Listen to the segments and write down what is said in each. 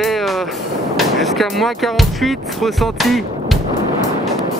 euh, jusqu'à moins 48 ressenti.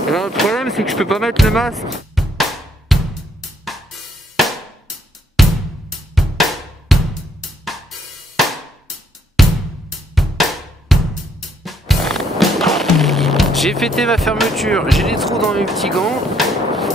Eh ben, le problème c'est que je peux pas mettre le masque. J'ai fêté ma fermeture, j'ai des trous dans mes petits gants,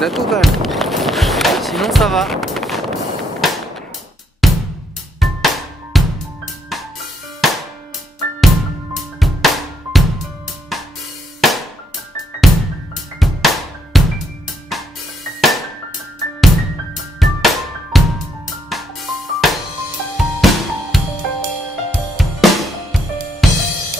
la totale. Sinon ça va.